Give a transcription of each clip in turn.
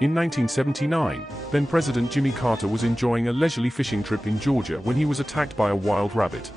In 1979, then President Jimmy Carter was enjoying a leisurely fishing trip in Georgia when he was attacked by a wild rabbit.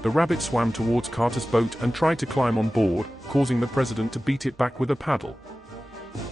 The rabbit swam towards Carter's boat and tried to climb on board, causing the president to beat it back with a paddle.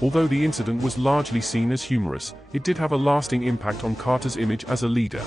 Although the incident was largely seen as humorous, it did have a lasting impact on Carter's image as a leader.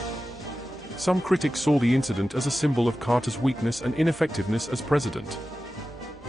Some critics saw the incident as a symbol of Carter's weakness and ineffectiveness as president.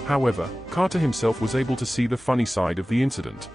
However, Carter himself was able to see the funny side of the incident.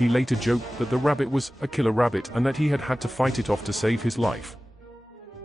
He later joked that the rabbit was a killer rabbit and that he had had to fight it off to save his life.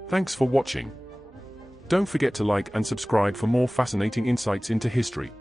Thanks for watching. Don't forget to like and subscribe for more fascinating insights into history.